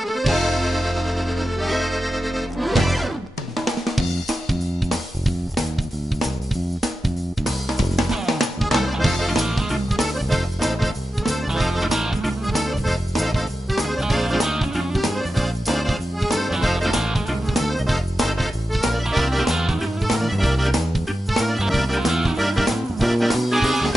oh